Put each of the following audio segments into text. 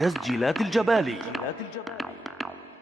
تسجيلات الجبالي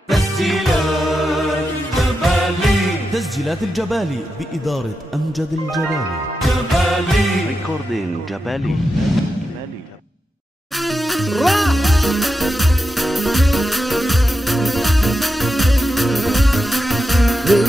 تسجيلات الجبالي تسجيلات الجبالي بإدارة أمجد الجبالي جبالي ريكوردين جبالي جبالي.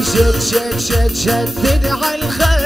شد شد شد شد على الخيل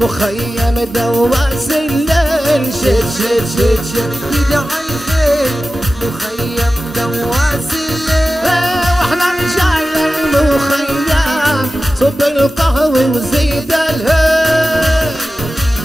مخيم دواس الليل. شد شد شد شد على الخيل مخيم دواس الليل. وإحنا رجال المخيم. صب القهوة وزيد الهيل.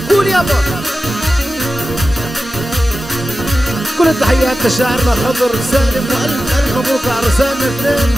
قول يابا كل التحيات لشاعرنا خضر سالم والف ألف مبروك على رسالنا اثنين.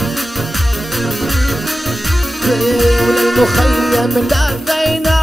وللمخيم لفينا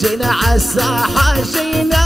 جينا عالساحة جينا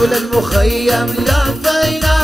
وللمخيم لفينا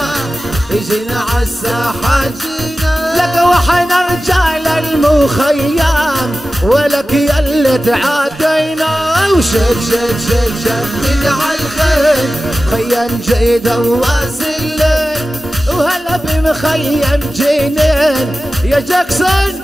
جينا عالساحة جينا. لك وحنا رجال المخيم ولك يلي تعادينا. وشد شد شد شد على الخيل خيم جيد واسلين وهلا بمخيم جينين يا جاكسون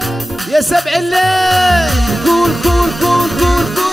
يا سبع الليل. قول قول قول قول قول.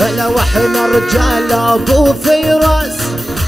هلا وحنا رجال أبو فراس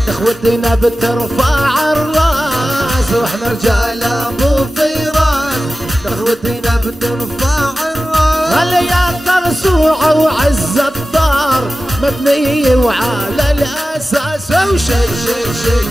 إخوتنا بترفع الراس. وإحنا رجال أبو فراس إخوتنا بترفع الراس. هلا يا ترسوع وعز الدار مبنية وعلى الأساس. وشد شد شد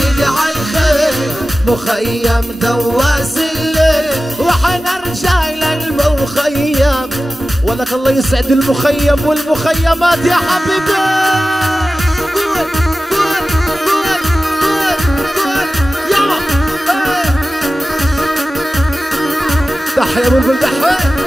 شد على الخيل مخيم دواس الليل. وحنا رجال المخيم. ولك الله يسعد المخيم والمخيمات يا حبيبي. يا بلبل دحي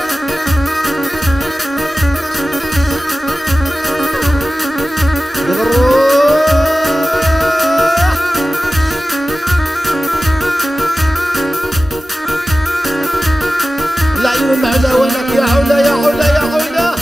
علا وينك يا علا يا علا يا علا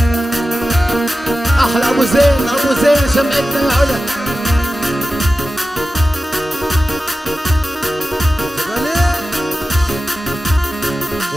أحلى أبو زين أبو زين شمعتنا يا علا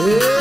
إيه.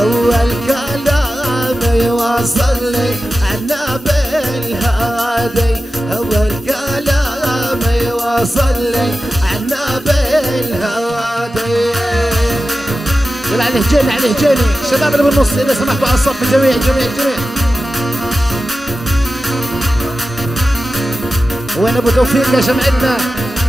أول كلام يوصل لي عنا قول عليه جيني شباب اللي بالنص إذا سمحتوا على الصف الجميع جميع جميع وين أبو توفيق يا شمعتنا.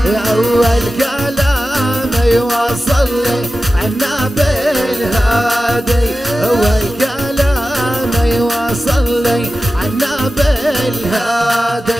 يا اول كلام يوصل لي عنا بالهادي اول كلام يوصل لي عنا بالهادي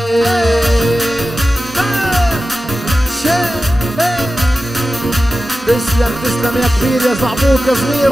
تسلم تسلم يا كبير يا زعبوك يا صغير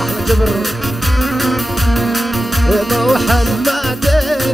أحلى جبر. محمد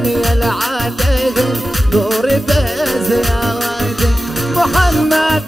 يا العالم دور بزيادة محمد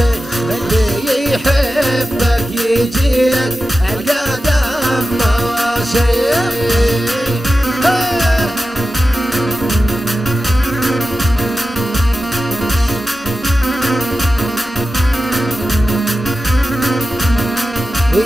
اللي يحبك يجيلك عالقدم ماشي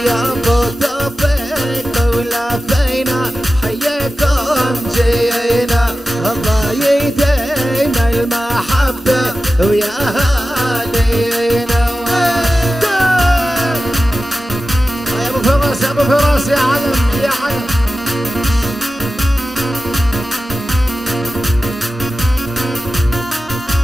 يا ابو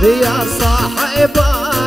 يا صاحب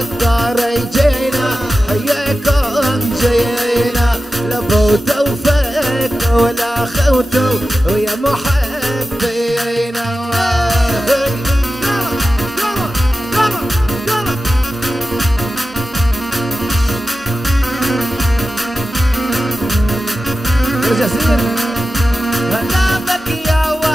الدار جينا حياكم جينا لبو توفيق ولا خوته ويا محبين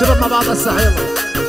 الشباب مع بعض يلا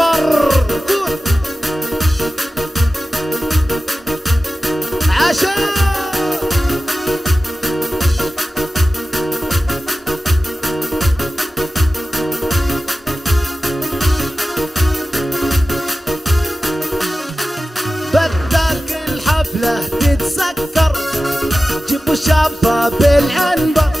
شابة بالعنبر.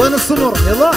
وين السمر؟ يلا.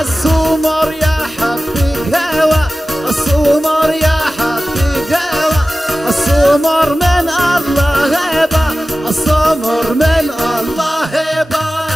السمر يا حب القهوة السمر يا حب القهوة السمر من الله هبة السمر من الله هبة.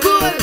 good.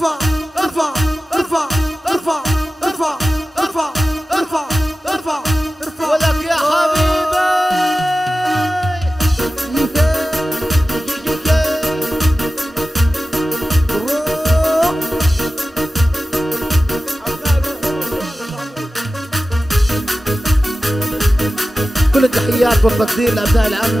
كل التحيات والتقدير لأبناء العم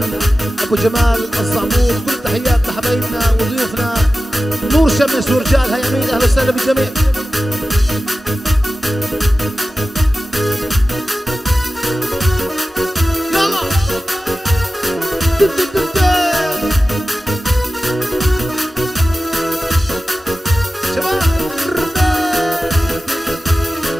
أبو جمال الصعبود كل التحيات لحبايبنا وضيوفنا. نور شمس ورجالها يمين أهلا وسهلا بالجميع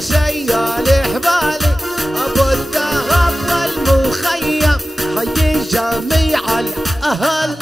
شيال حبالي أبو الدهب المخيم حي الجميع الأهل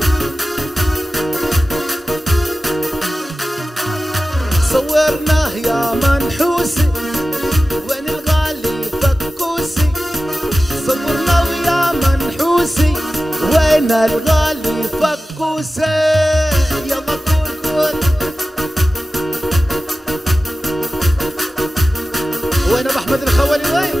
وين أبو أحمد الخولي وين؟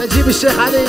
نجيب الشيخ علي.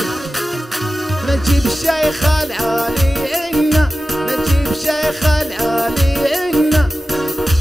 نجيب الشيخ العالي. عنا نجيب الشيخ العالي. عنا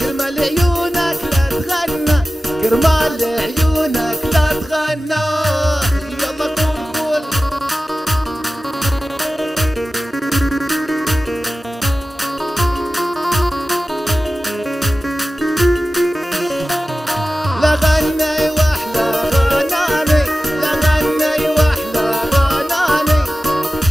كرمال عيونك لا تغنى. كرمال عيونك لا تغنى.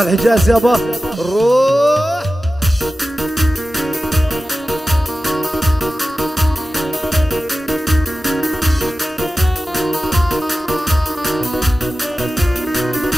نروح الحجاز يابا نروح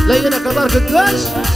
لينا في الدوش.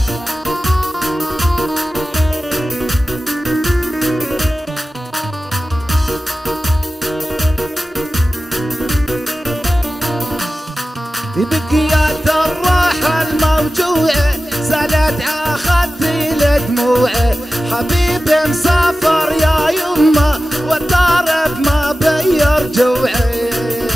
مسافر يا يما والطارف ما بير جوعي.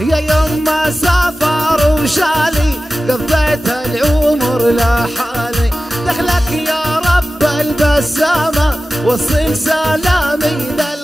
يا يما سافر وشالي قضيت العمر لحالي دخلك يا رب البسامة وصل سلامي ذا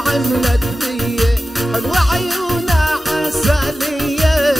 العملة الدية حلوة عيونها عسلية.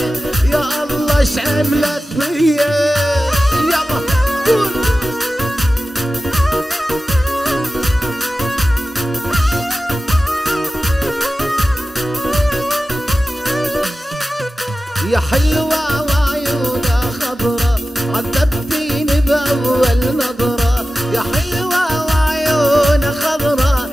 يا الله اش عملت بيا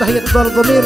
تحية إدارة ضمير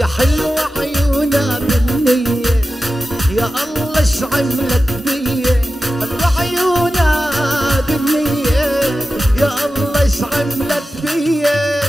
يا حلوة عيونا بالنية يا الله إيش عملت بيا؟ حلوة عيونا بالنية يا الله إيش عملت بيا؟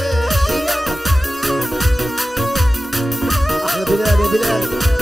أحلى بلال يا بلال.